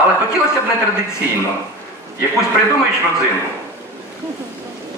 Але хотілося б не традиційно. Якусь придумаєш родзинку?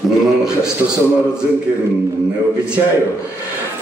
Ну, стосовно родзинки не обіцяю,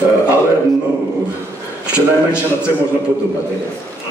Е, але ну, щонайменше на це можна подумати.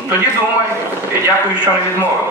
Тоді думай. Дякую, що не відмовив.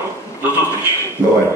До зустрічі. Бувай.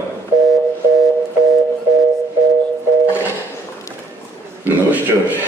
Ну що ж,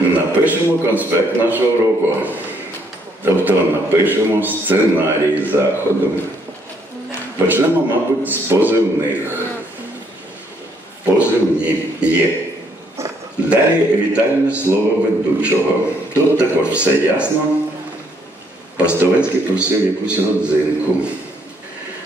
напишемо конспект нашого уроку. Тобто напишемо сценарій заходу. Почнемо, мабуть, з позивних. Позивні є. Далі вітальне слово ведучого. Тут також все ясно. Пастовецький просив якусь родзинку.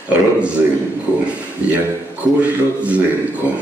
Родзинку. Яку ж родзинку?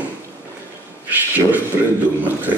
Що ж придумати?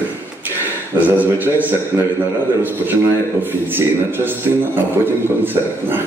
Зазвичай сакнові наради розпочинає офіційна частина, а потім концертна.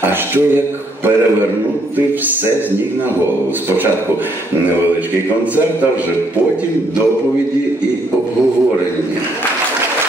А що як перевернути все з ніг на голову? Спочатку невеличкий концерт, а вже потім доповіді і обговорення.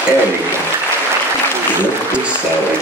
Еріка записали.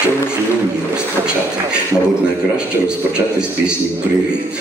Що ж мені розпочати? Мабуть, найкраще розпочати з пісні Привіт.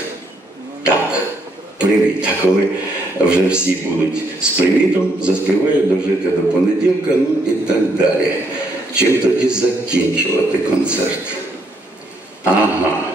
Так, привіт. А коли вже всі будуть з привітом, заспіваю дожити до понеділка, ну і так далі. Чим тоді закінчувати концерт? Ага,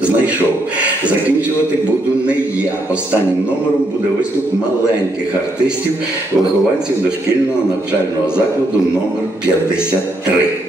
знайшов. Закінчувати буду не я. Останнім номером буде виступ маленьких артистів, вихованців дошкільного навчального закладу номер 53.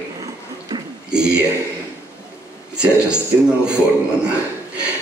Є. Ця частина оформлена.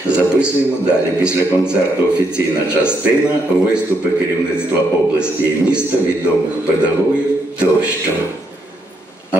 Записуємо далі. Після концерту офіційна частина, виступи керівництва області і міста, відомих педагогів тощо.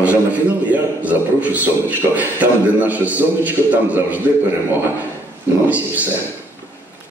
Вже на фінал я запрошу сонечко. Там, де наше сонечко, там завжди перемога. Ну ось і все.